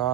ก็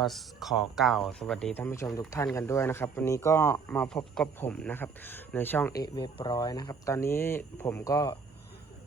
ขอกล่าวสวัสดีท่านผู้ชมทุกท่านกันด้วยนะครับ วันนี้ก็มาพบกับผมนะครับ ในช่องเอเวบร้อยนะครับ ตอนนี้ผมก็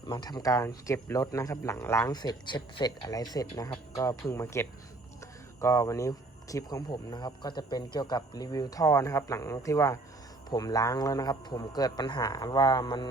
มาทำการเก็บรถนะครับ หลังล้างเสร็จเช็ดเสร็จอะไรเสร็จนะครับ ก็เพิ่งมาเก็บ ก็วันนี้คลิปของผมนะครับ ก็จะเป็นเกี่ยวกับรีวิวท่อนะครับ หลังที่ว่าผมล้างแล้วนะครับ ผมเกิดปัญหาว่ามัน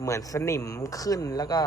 เหมือนสนิมขึ้นแล้วก็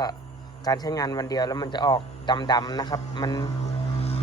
การใช้งานวันเดียวแล้วมันจะออกดำๆนะครับ มัน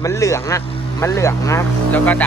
มันเหลืองอะ มันเหลืองนะ แล้วก็ด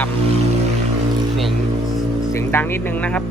ำเสียงเสียงดังนิดนึงนะครับ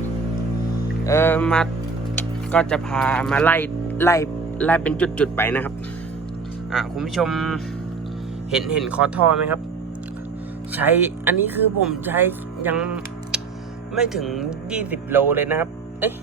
เออมาก็จะพามาไล่ไล่ไล่เป็นจุดๆไปนะครับ อ่าคุณผู้ชมเห็นเห็นคอท่อไหมครับ ใช้อันนี้คือผมใช้ยังไม่ถึงยี่สิบโลเลยนะครับ เอ๊ะ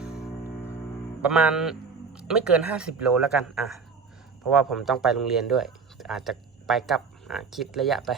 ประมาณไม่เกินห้าสิบโลแล้วกัน อะ เพราะว่าผมต้องไปโรงเรียนด้วย อาจจะไปกลับอะคิดระยะไป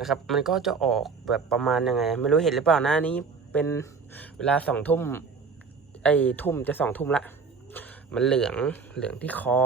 นะครับ มันก็จะออกแบบประมาณยังไง ไม่รู้เห็นหรือเปล่านะอันนี้เป็นเวลาสองทุ่มไอ้ทุ่มจะสองทุ่มละ มันเหลืองเหลืองที่คอ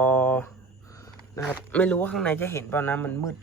นะครับ ไม่รู้ว่าข้างในจะเห็นเปล่านะ มันมืด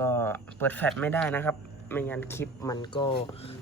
ก็เปิดแฟลชไม่ได้นะครับ ไม่งั้นคลิปมันก็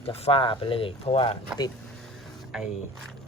จะฟ้าไปเลย เพราะว่าติดไอ้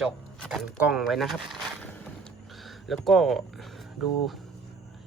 จกกันกล้องไว้นะครับ แล้วก็ดู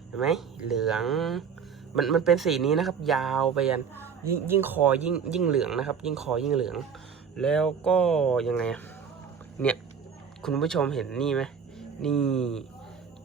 เห็นไหมเหลืองมันมันเป็นสีนี้นะครับ ยาวไปยัน ยิ่งยิ่งคอยิ่งยิ่งเหลืองนะครับ ยิ่งคอยิ่งเหลือง แล้วก็ยังไงเนี่ยคุณผู้ชมเห็นนี่ไหมนี่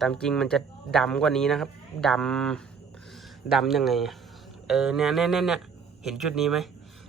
ตามจริงมันจะดำกว่านี้นะครับดำดำยังไง เออเนี่ยเนี่ยเนี่ยเนี่ยเห็นจุดนี้ไหม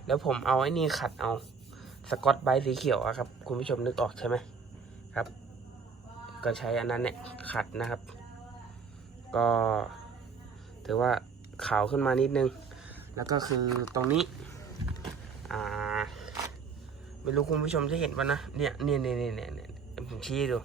แล้วผมเอาไอ้นี่ขัดเอาสกอตไบรท์สีเขียวอะครับ คุณผู้ชมนึกออกใช่ไหมครับ ก็ใช้อันนั้นเนี่ยขัดนะครับ ก็ถือว่าขาวขึ้นมานิดนึง แล้วก็คือตรงนี้อ่าไม่รู้คุณผู้ชมจะเห็นป่ะนะเนี่ยเนี่ยเนี่ยเนี่ยเนี่ยผมชี้ดู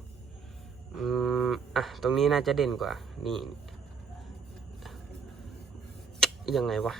อืมอะตรงนี้น่าจะเด่นกว่า นี่ ยังไงวะ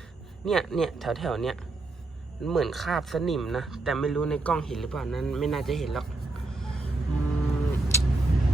เนี่ยเนี่ยแถวแถวๆเนี่ยเหมือนคาบสนิมนะแต่ไม่รู้ในกล้องเห็นหรือเปล่านั้น ไม่น่าจะเห็นหรอกอ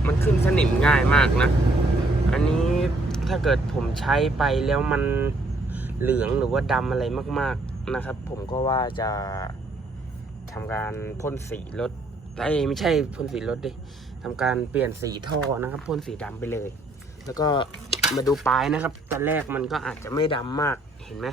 มันขึ้นสนิมง่ายมากนะ อันนี้ถ้าเกิดผมใช้ไปแล้วมัน เหลืองหรือว่าดำอะไรมาก ๆนะครับ ผมก็ว่าจะทำการพ่นสีรถไอ้ไม่ใช่พ่นสีรถดิทำการเปลี่ยนสีท่อนะครับพ่นสีดำไปเลย แล้วก็มาดูปลายนะครับตอนแรกมันก็อาจจะไม่ดำมากเห็นไหม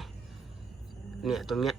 เนี่ยตรงเนี้ย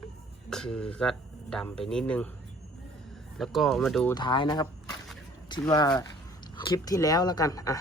คือก็ดำไปนิดนึง แล้วก็มาดูท้ายนะครับ ที่ว่าคลิปที่แล้วแล้วกันอะ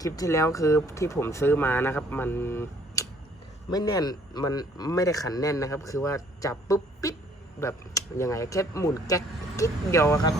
คลิปที่แล้วคือที่ผมซื้อมานะครับ มัน ไม่แน่นมันไม่ได้ขันแน่นนะครับ คือว่าจับปุ๊บปิดแบบยังไงแค่หมุนแก๊กกิ๊กเดียวครับ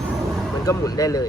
มันก็หมุนได้เลย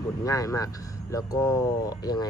หมุนง่ายมาก แล้วก็ยังไง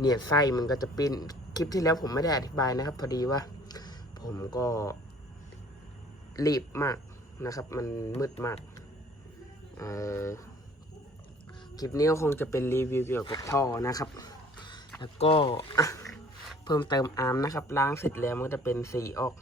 เนี่ยไส้มันก็จะปิ้นคลิปที่แล้วผมไม่ได้อธิบายนะครับ พอดีว่า ผมก็รีบมากนะครับ มันมืดมากเออคลิปนี้ก็คงจะเป็นรีวิวเกี่ยวกับท่อนะครับ แล้วก็ เพิ่มเติมอาร์มนะครับ ล้างเสร็จแล้วมันก็จะเป็นสีออก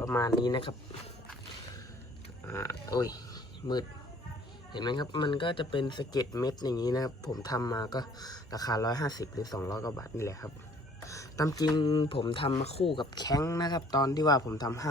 ประมาณนี้นะครับอ่าโอ้ยมืด เห็นไหมครับ มันก็จะเป็นสะเก็ดเม็ดอย่างนี้นะครับ ผมทำมาก็ราคา 150 หรือ 200กว่าบาทนี่แหละครับตามจริงผมทำมาคู่กับแข้งนะครับ ตอนที่ว่าผมทำ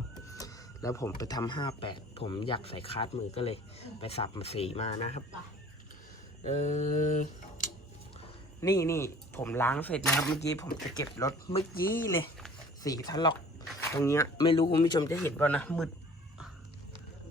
53 แล้วผมไปทำ58 ผมอยากใส่คาดมือก็เลย ไปสับมาสีมานะครับ เออนี่นี่ ผมล้างเสร็จนะครับ เมื่อกี้ผมจะเก็บรถเมื่อกี้เลย สีทะลอก ตรงเนี้ย ไม่รู้คุณผู้ชมจะเห็นป่ะนะมืด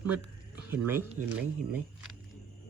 มืดเห็นไหมเห็นไหมเห็นไหม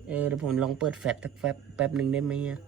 เออเดี๋ยวผมลองเปิดแฟลชสักแป๊บแป๊บหนึ่งได้ไหมอะ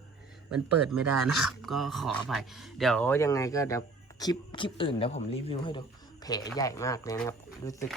มันเปิดไม่ได้นะครับ ก็ขออภัยเดี๋ยวยังไงก็เดี๋ยวคลิปคลิปอื่นเดี๋ยวผมรีวิวให้ดูแผลใหญ่มากเลยนะครับ รู้สึก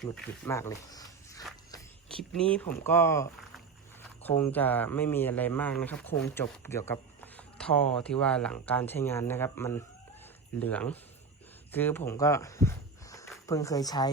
หงุดหงิดมากเลย คลิปนี้ผมก็คงจะไม่มีอะไรมากนะครับ คงจบเกี่ยวกับ ท่อที่ว่าหลังการใช้งานนะครับ มันเหลือง คือผมก็เพิ่งเคยใช้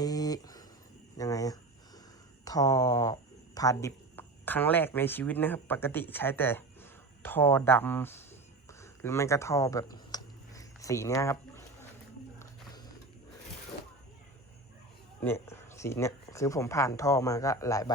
ยังไงท่อผ่าดิบครั้งแรกในชีวิตนะครับ ปกติใช้แต่ท่อดำหรือไม่ก็ท่อแบบสีเนี้ยครับ เนี่ยสีเนี้ยคือผมผ่านท่อมาก็หลายใบ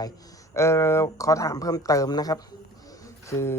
เออขอถามเพิ่มเติมนะครับ คือ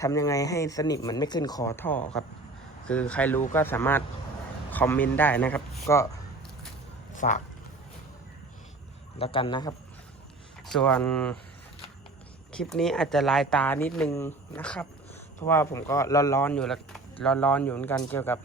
ทำยังไงให้สนิมมันไม่ขึ้นคอท่อครับ คือใครรู้ก็สามารถคอมเมนต์ได้นะครับ ก็ฝาก แล้วกันนะครับ ส่วนคลิปนี้อาจจะลายตานิดนึงนะครับ เพราะว่าผมก็ร้อนๆอยู่แล้วร้อนๆอยู่เหมือนกันเกี่ยวกับ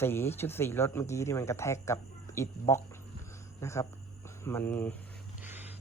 สีชุดสีรถเมื่อกี้ที่มันกระแทกกับอิฐบล็อกนะครับ มัน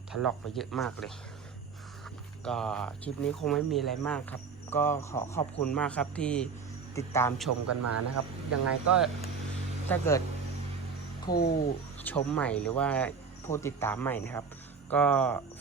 ถลอกไปเยอะมากเลย ก็คลิปนี้คงไม่มีอะไรมากครับ ก็ขอขอบคุณมากครับที่ติดตามชมกันมานะครับ ยังไงก็ถ้าเกิดผู้ชมใหม่หรือว่าผู้ติดตามใหม่นะครับ ก็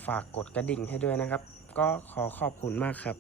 ฝากกดกระดิ่งให้ด้วยนะครับ ก็ขอขอบคุณมากครับ